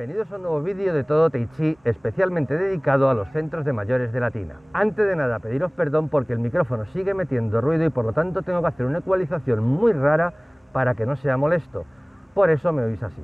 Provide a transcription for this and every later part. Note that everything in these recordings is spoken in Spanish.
bienvenidos a un nuevo vídeo de Todo Tai Chi especialmente dedicado a los centros de mayores de Latina. Antes de nada pediros perdón porque el micrófono sigue metiendo ruido y por lo tanto tengo que hacer una ecualización muy rara para que no sea molesto. Por eso me oís así.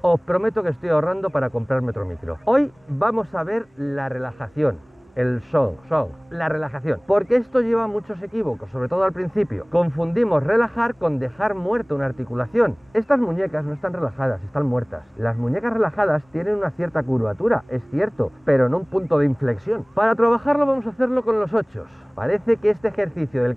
Os prometo que estoy ahorrando para comprarme otro micro. Hoy vamos a ver la relajación, el son, son, la relajación. Porque esto lleva muchos equívocos, sobre todo al principio. Confundimos relajar con dejar muerta una articulación. Estas muñecas no están relajadas, están muertas. Las muñecas relajadas tienen una cierta curvatura, es cierto, pero no un punto de inflexión. Para trabajarlo vamos a hacerlo con los ochos. Parece que este ejercicio del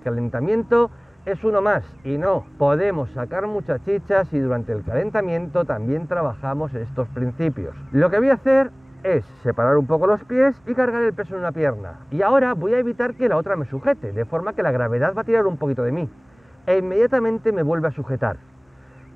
calentamiento es uno más y no, podemos sacar muchas chichas y durante el calentamiento también trabajamos estos principios. Lo que voy a hacer es separar un poco los pies y cargar el peso en una pierna. Y ahora voy a evitar que la otra me sujete, de forma que la gravedad va a tirar un poquito de mí. E inmediatamente me vuelve a sujetar.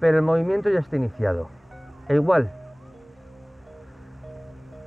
Pero el movimiento ya está iniciado. E igual.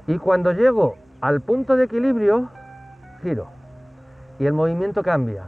Y cuando llego al punto de equilibrio, giro. Y el movimiento cambia.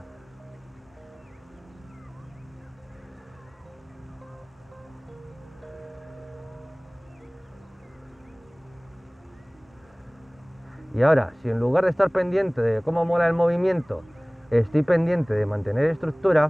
Y ahora, si en lugar de estar pendiente de cómo mola el movimiento, estoy pendiente de mantener estructura,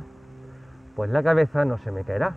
pues la cabeza no se me caerá.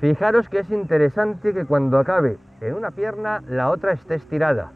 Fijaros que es interesante que cuando acabe en una pierna, la otra esté estirada.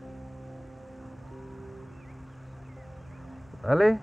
¿Vale?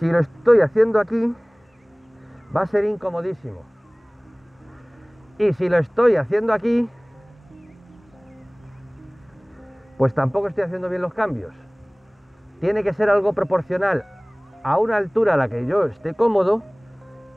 Si lo estoy haciendo aquí, va a ser incomodísimo. Y si lo estoy haciendo aquí, pues tampoco estoy haciendo bien los cambios. Tiene que ser algo proporcional a una altura a la que yo esté cómodo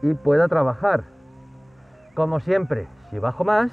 y pueda trabajar. Como siempre, si bajo más,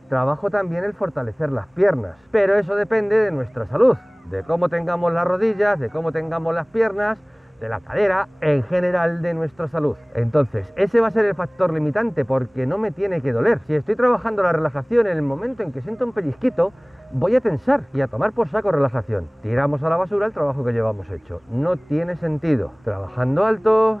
trabajo también el fortalecer las piernas. Pero eso depende de nuestra salud, de cómo tengamos las rodillas, de cómo tengamos las piernas, de la cadera, en general de nuestra salud. Entonces, ese va a ser el factor limitante porque no me tiene que doler. Si estoy trabajando la relajación en el momento en que siento un pellizquito, voy a tensar y a tomar por saco relajación. Tiramos a la basura el trabajo que llevamos hecho. No tiene sentido. Trabajando alto,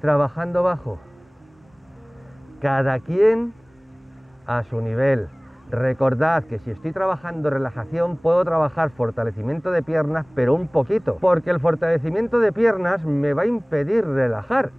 trabajando bajo. Cada quien a su nivel. Recordad que si estoy trabajando relajación puedo trabajar fortalecimiento de piernas, pero un poquito, porque el fortalecimiento de piernas me va a impedir relajar.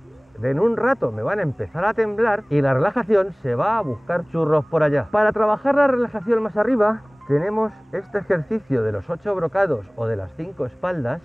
En un rato me van a empezar a temblar y la relajación se va a buscar churros por allá. Para trabajar la relajación más arriba tenemos este ejercicio de los ocho brocados o de las cinco espaldas,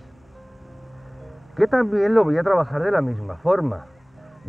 que también lo voy a trabajar de la misma forma.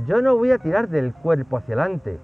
Yo no voy a tirar del cuerpo hacia adelante,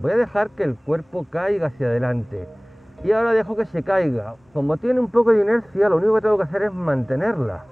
voy a dejar que el cuerpo caiga hacia adelante. Y ahora dejo que se caiga. Como tiene un poco de inercia, lo único que tengo que hacer es mantenerla.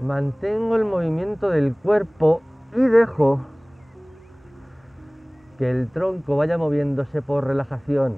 Mantengo el movimiento del cuerpo y dejo que el tronco vaya moviéndose por relajación.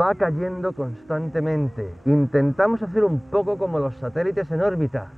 Va cayendo constantemente. Intentamos hacer un poco como los satélites en órbita.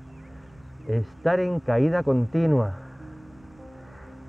Estar en caída continua.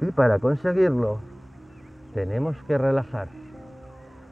Y para conseguirlo tenemos que relajar.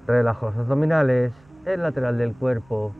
Relajo los abdominales, el lateral del cuerpo,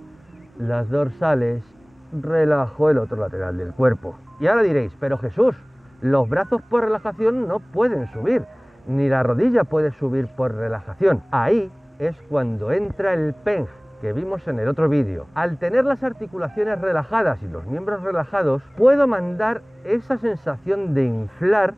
las dorsales, relajo el otro lateral del cuerpo. Y ahora diréis, pero Jesús, los brazos por relajación no pueden subir, ni la rodilla puede subir por relajación. Ahí es cuando entra el peng que vimos en el otro vídeo. Al tener las articulaciones relajadas y los miembros relajados, puedo mandar esa sensación de inflar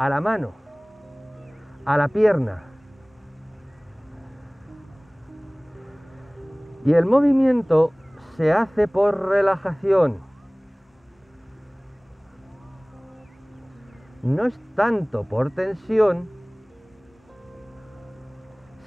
a la mano, a la pierna. Y el movimiento se hace por relajación. No es tanto por tensión,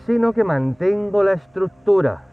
sino que mantengo la estructura.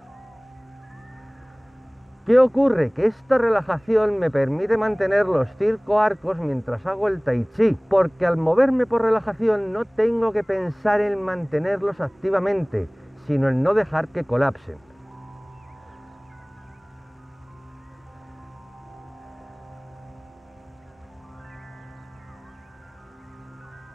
¿Qué ocurre? Que esta relajación me permite mantener los circo arcos mientras hago el tai chi, porque al moverme por relajación no tengo que pensar en mantenerlos activamente, sino en no dejar que colapsen.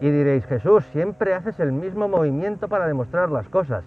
Y diréis, Jesús, siempre haces el mismo movimiento para demostrar las cosas.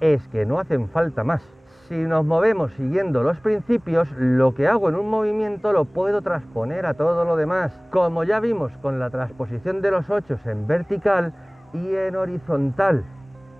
Es que no hacen falta más. Si nos movemos siguiendo los principios, lo que hago en un movimiento lo puedo transponer a todo lo demás. Como ya vimos con la transposición de los ochos en vertical y en horizontal.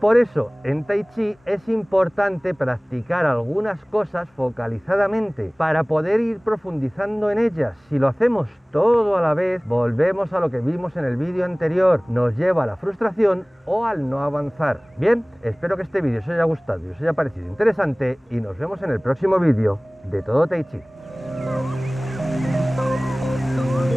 Por eso, en Tai Chi es importante practicar algunas cosas focalizadamente para poder ir profundizando en ellas. Si lo hacemos todo a la vez, volvemos a lo que vimos en el vídeo anterior, nos lleva a la frustración o al no avanzar. Bien, espero que este vídeo os haya gustado y os haya parecido interesante y nos vemos en el próximo vídeo de Todo Tai Chi.